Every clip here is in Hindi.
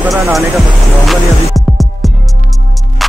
तो है नहाने का जाऊँगा नहीं अभी।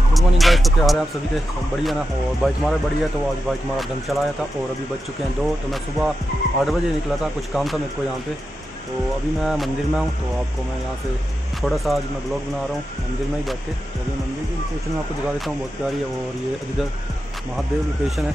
गुड मॉर्निंग गाइस तो क्या हाल है आप सभी के? बढ़िया ना, और बाइक हमारा बढ़िया तो आज बाइक हमारा दम चलाया था, और अभी बज चुके हैं दो तो मैं सुबह आठ बजे निकला था, कुछ काम था मेरे को यहाँ पे। तो अभी मैं मंदिर में हूँ तो आपको मैं यहाँ से थोड़ा सा आज मैं ब्लॉग बना रहा हूँ, मंदिर में ही बैठ के। तो अभी मंदिर की लोकेशन में आपको दिखा देता हूँ, बहुत प्यारी है, और ये इधर महादेव लोकेशन है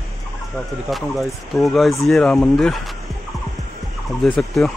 तो आपको दिखाता हूँ गाइस तो गाइस ये रहा मंदिर, आप देख सकते हो।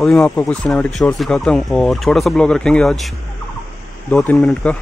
अभी मैं आपको कुछ सिनेमेटिक शॉर्ट्स दिखाता हूँ और छोटा सा ब्लॉग रखेंगे आज, दो तीन मिनट का।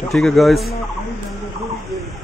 तो ठीक है गाइस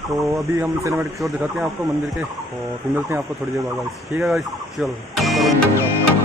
तो अभी हम सिनेमेटिक शॉर्ट दिखाते हैं आपको मंदिर के और फिर मिलते हैं आपको थोड़ी देर बाद गाइस ठीक है गाइस चलो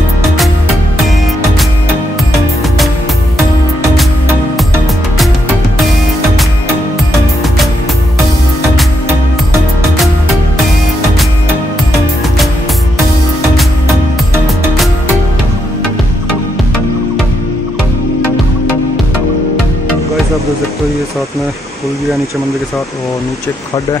देख सकते हो ये साथ में पुल भी है, नीचे मंदिर के साथ और नीचे खड है।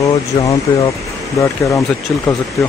और जहाँ पे आप बैठ के आराम से चिल कर सकते हो।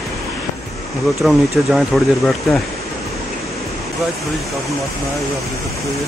मैं सोच रहा हूँ नीचे जाएँ, थोड़ी देर बैठते हैं। थोड़ी काफ़ी मौसम है ये आप देख सकते हो ये।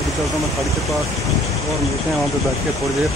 अभी चलता हूँ मैं खड़ के पास और मिलते हैं वहाँ पर बैठ के थोड़ी देर।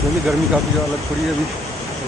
क्योंकि गर्मी काफ़ी ज़्यादा लग पड़ी है अभी तो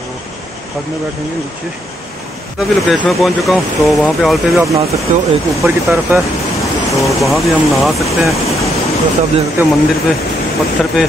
खड में बैठेंगे नीचे। अभी लोकेशन में पहुँच चुका हूँ तो वहाँ पे आलते भी आप नहा सकते हो। एक ऊपर की तरफ़ है तो वहाँ भी हम नहा सकते हैं। तो सब देख सकते हो, मंदिर पे, पत्थर पे,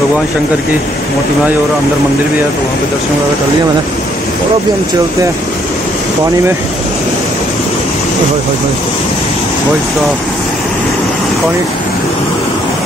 भगवान शंकर की मोटी माई और अंदर मंदिर भी है तो वहाँ पे दर्शन वगैरह कर लिए मैंने। और अभी हम चलते हैं पानी में। भाई साहब पानी,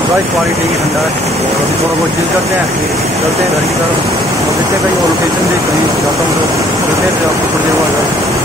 भाई, पानी ठीक ठंडा है। और अभी थोड़ा बहुत चिल करते हैं, चलते हैं घर की तरफ़। और देखते हैं कहीं और लोकेशन भी, कहीं जाता हूँ तो। चलते हैं आपको थोड़ी देर बाद।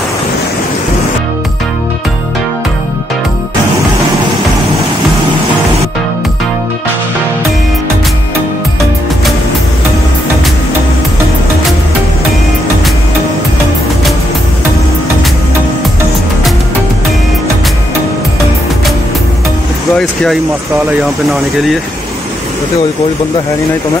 गाइस क्या ही मसाल है यहाँ पे नहाने के लिए। वैसे कोई कोई बंदा है नहीं नहीं तो मैं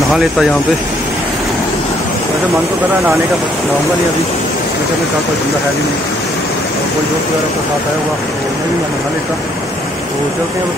नहा लेता यहाँ पे। वैसे मन तो कर रहा है नहाने का नहाऊँगा नहीं अभी। वैसे मेरे साथ कोई बंदा है नहीं। और कोई दोस्त वगैरह को साथ आया हुआ तो भी मैं नहा लेता। तो चलते हैं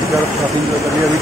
की तरफ़ काफ़ी इंजॉय कर लिया अभी।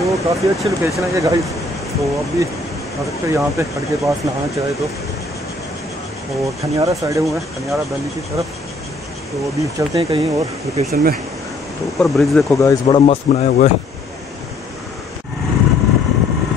तो काफ़ी अच्छी लोकेशन है ये गाइस तो अब भी आ सकते यहाँ पे खड़ के पास नहाना चाहे तो। और खनियारा साइड हुए हैं, खनियारा वैली की तरफ़। तो अभी चलते हैं कहीं और लोकेशन में। तो ऊपर ब्रिज देखो गाइस बड़ा मस्त बनाया हुआ है।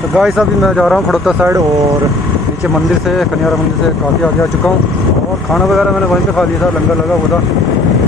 तो गाइस अभी मैं जा रहा हूँ खड़ोता साइड और नीचे मंदिर से, खनियारा मंदिर से काफ़ी आगे आ चुका हूँ। और खाना वगैरह मैंने वहीं पे खा लिया था, लंगर लगा हुआ था।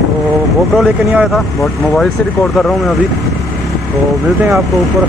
तो गोप्रो लेके नहीं आया था बट मोबाइल से रिकॉर्ड कर रहा हूँ मैं अभी। तो मिलते हैं आपको ऊपर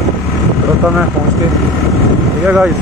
खड़ोता में पहुँच के। ठीक है गाइस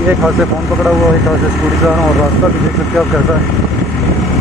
एक हाथ से फ़ोन पकड़ा हुआ, एक हाथ से स्कूटी से और रास्ता भी देख सकते हो आप कैसा है।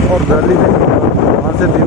और वैली में वहाँ से व्यू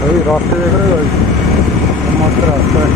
भाई, रास्ते देख रहे हो भाई? मस्त रास्ता है।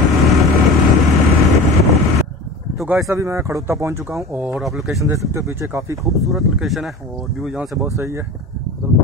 तो गाइस अभी मैं खड़ोता पहुँच चुका हूँ और आप लोकेशन देख सकते हो, पीछे काफ़ी खूबसूरत लोकेशन है और व्यू यहाँ से बहुत सही है। मतलब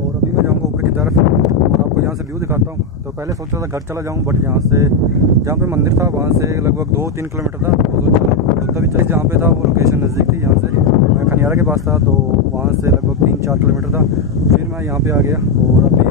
और अभी मैं जाऊँगा ऊपर की तरफ़। यहाँ से व्यू दिखाता हूँ। तो पहले सोच रहा था घर चला जाऊँ बट यहाँ से, जहाँ पे मंदिर था, वहाँ से लगभग दो तीन किलोमीटर था। तो सोचा चली, जहाँ पे था, वो लोकेशन नज़दीक थी, यहाँ से। मैं खनियारा के पास था तो वहाँ से लगभग तीन चार किलोमीटर था। फिर मैं यहाँ पर आ गया, और अभी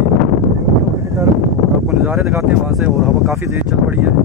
और आपको नज़ारे दिखाते हैं वहाँ से, और हवा काफ़ी तेज़ चल पड़ी है।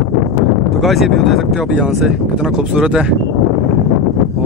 तो गाइस ये व्यू देख सकते हो अभी यहाँ से, कितना खूबसूरत है।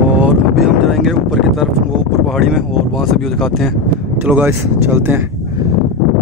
और अभी हम जाएँगे ऊपर की तरफ़, वो ऊपर पहाड़ी में, और वहाँ से व्यू दिखाते हैं। चलो गाइस चलते हैं।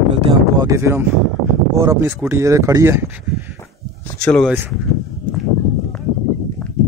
मिलते हैं आगे फिर हम और अपनी स्कूटी ये खड़ी है। चलो गाइस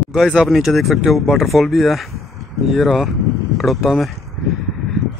गाइस आप नीचे देख सकते हो वाटरफॉल भी है। ये रहा खड़ोता में।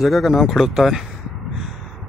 जगह का नाम खड़ोता है।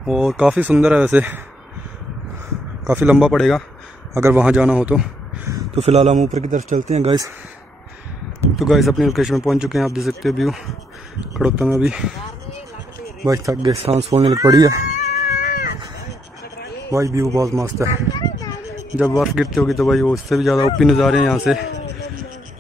और काफ़ी सुंदर है वैसे। काफ़ी लंबा पड़ेगा, अगर वहाँ जाना हो तो। तो फ़िलहाल हम ऊपर की तरफ़ चलते हैं गाइस तो गाइस अपनी लोकेशन में पहुँच चुके हैं, आप देख सकते हो व्यू खड़ोता में अभी। भाई, थक गए, सांस फूलने लग पड़ी है। भाई व्यू बहुत मस्त है। जब बर्फ़ गिरती होगी तो भाई वो उससे भी ज़्यादा ओपी नज़ारे हैं यहाँ से।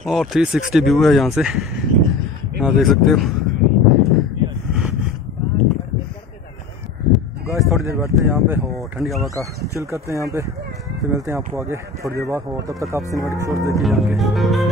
और 360 व्यू है यहाँ से। यहाँ देख सकते हो। गाइस थोड़ी देर बैठते हैं यहाँ पे। और ठंडी हवा का चिल करते हैं यहाँ पे। फिर मिलते हैं आपको आगे थोड़ी देर बाद। और तब तक आप सिनेमेटिक शोट देखिए जाके।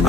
तो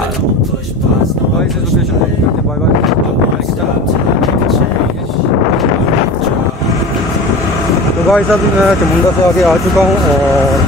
भाई अभी मैं चमुंडा से आगे आ चुका हूँ और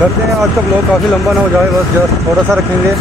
करते हैं। आज का ब्लॉग काफ़ी लंबा ना हो जाए, बस जस्ट थोड़ा सा रखेंगे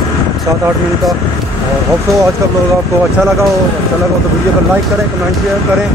सात आठ मिनट का। और होप सो आज का ब्लॉग आपको अच्छा लगा हो। अच्छा लगा हो तो वीडियो को लाइक करें कमेंट शेयर करें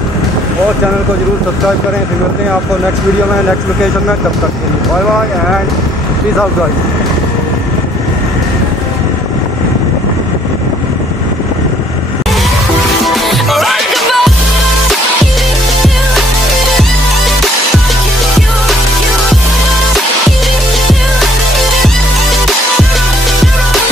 और चैनल को ज़रूर सब्सक्राइब करें। फिर मिलते हैं आपको नेक्स्ट वीडियो में नेक्स्ट लोकेशन में। तब तक के लिए bye bye and please out guys